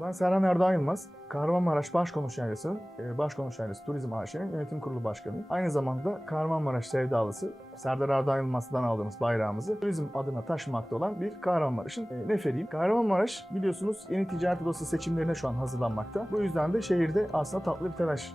Ben Serhan Erdoğan Yılmaz, Kahramanmaraş Başkonuşaylısı, e, Başkonuşaylısı Turizm AŞ'nin yönetim kurulu başkanıyım. Aynı zamanda Kahramanmaraş sevdalısı Serdar Erdoğan Yılmaz'dan aldığımız bayrağımızı turizm adına taşımakta olan bir Kahramanmaraş'ın e, neferiyim. Kahramanmaraş biliyorsunuz yeni ticaret odası seçimlerine şu an hazırlanmakta. Bu yüzden de şehirde aslında tatlı bir telaş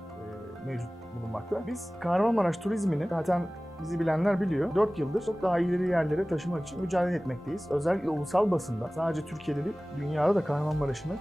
e, mevcut bulunmakta. Biz Kahramanmaraş turizmini zaten bizi bilenler biliyor. 4 yıldır çok daha ileri yerlere taşımak için mücadele etmekteyiz. Özellikle ulusal basında sadece Türkiye'de değil dünyada da Kahramanmaraş'ını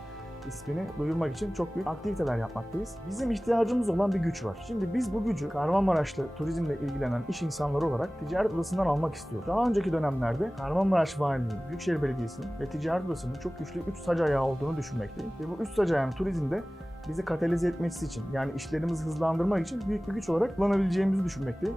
ismini duyurmak için çok büyük aktiviteler yapmaktayız. Bizim ihtiyacımız olan bir güç var. Şimdi biz bu gücü Kahramanmaraş'ta turizmle ilgilenen iş insanları olarak ticaret odasından almak istiyoruz. Daha önceki dönemlerde Kahramanmaraş Valiliği, Büyükşehir Belediyesi'nin ve ticaret odasının çok güçlü 3 sac ayağı olduğunu düşünmekteyim. Ve bu 3 sac ayağın turizmde bizi katalize etmesi için yani işlerimizi hızlandırmak için büyük bir güç olarak kullanabileceğimizi düşünmekteyim.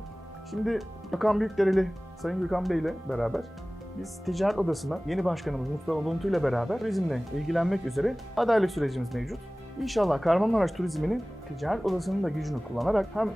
Şimdi Gökhan Büyükdereli, Sayın Gökhan Bey ile beraber biz ticaret odasına yeni başkanımız Mustafa Buluntu ile beraber turizmle ilgilenmek üzere adaylık sürecimiz mevcut. İnşallah Kahramanmaraş turizminin ticaret odasının da gücünü kullanarak hem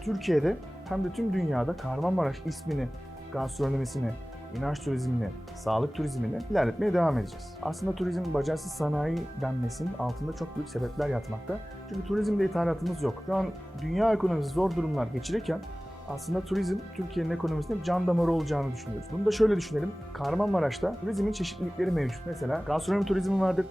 Türkiye'de hem de tüm dünyada Kahramanmaraş ismini, gastronomisini, inanç turizmini, sağlık turizmini ilerletmeye devam edeceğiz. Aslında turizm bacasız sanayi denmesinin altında çok büyük sebepler yatmakta. Çünkü turizmde ithalatımız yok. Şu an dünya ekonomisi zor durumlar geçirirken aslında turizm Türkiye'nin ekonomisinin can damarı olacağını düşünüyoruz. Bunu da şöyle düşünelim. Kahramanmaraş'ta turizmin çeşitlilikleri mevcut. Mesela gastronomi turizmi vardır,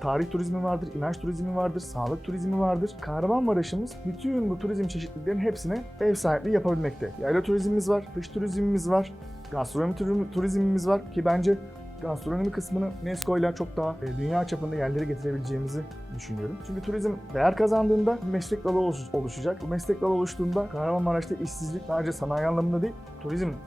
tarih turizmi vardır, inanç turizmi vardır, sağlık turizmi vardır. Kahramanmaraş'ımız bütün bu turizm çeşitliliklerinin hepsine ev sahipliği yapabilmekte. Yayla turizmimiz var, dış turizmimiz var, gastronomi turizm- turizmimiz var ki bence gastronomi kısmını UNESCO ile çok daha e, dünya çapında yerlere getirebileceğimizi düşünüyorum. Çünkü turizm değer kazandığında meslek dalı oluş- oluşacak. Bu meslek dalı oluştuğunda Kahramanmaraş'ta işsizlik sadece sanayi anlamında değil, turizm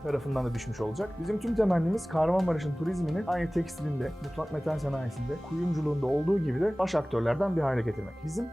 tarafından da düşmüş olacak. Bizim tüm temennimiz Kahramanmaraş'ın turizmini aynı tekstilinde, mutfak metal sanayisinde, kuyumculuğunda olduğu gibi de baş aktörlerden bir hale getirmek. Bizim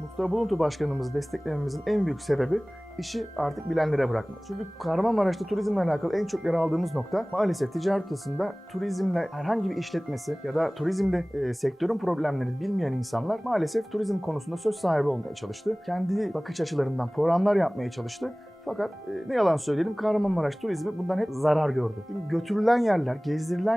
Mustafa Buluntu Başkanımızı desteklememizin en büyük sebebi işi artık bilenlere bırakmak. Çünkü Kahramanmaraş'ta turizmle alakalı en çok yer aldığımız nokta maalesef ticaret odasında turizmle herhangi bir işletmesi ya da turizmde e, sektörün problemlerini bilmeyen insanlar maalesef turizm konusunda söz sahibi olmaya çalıştı. Kendi bakış açılarından programlar yapmaya çalıştı. Fakat e, ne yalan söyleyelim Kahramanmaraş turizmi bundan hep zarar gördü. Çünkü götürülen yerler, gezdirilen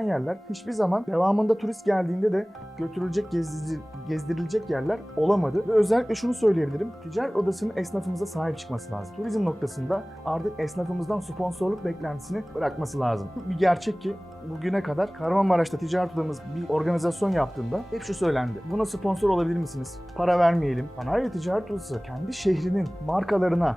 yerler hiçbir zaman devamında turist geldiğinde de götürülecek, gezdir- gezdirilecek yerler olamadı. Ve özellikle şunu söyleyebilirim. Ticaret odasının esnafımıza sahip çıkması lazım. Turizm noktasında artık esnafımızdan sponsorluk beklentisini bırakması lazım. Bir gerçek ki bugüne kadar Kahramanmaraş'ta ticaret odamız bir organizasyon yaptığında hep şu söylendi. Buna sponsor olabilir misiniz? Para vermeyelim. Sanayi ve ticaret odası kendi şehrinin markalarına,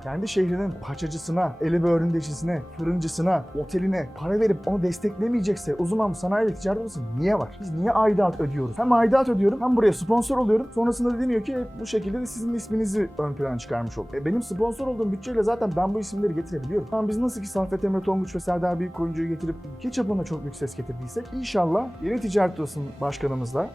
kendi şehrinin paçacısına, eli böğründeşisine, fırıncısına, oteline para verip onu desteklemeyecekse o zaman sanayi ve ticaret odası niye var? Biz niye aidat ödüyoruz? Hem aidat ödüyorum hem buraya sponsor oluyorum. Sonrasında da deniyor ki "E, bu şekilde de sizin isminizi ön plana çıkarmış olduk. E, benim sponsor olduğum bütçeyle zaten ben bu isimleri getirebiliyorum. Ama biz nasıl ki Saffet Emre Tonguç ve Serdar Büyükkoyuncu'yu getirip ülke çapında çok büyük ses getirdiysek inşallah yeni ticaret odasının başkanımızla,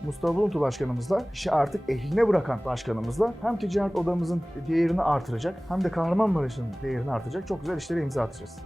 Mustafa Buluntu başkanımızla işi artık ehline bırakan başkanımızla hem ticaret odamızın değerini artıracak hem de Kahramanmaraş'ın değerini artıracak çok güzel işlere imza atacağız.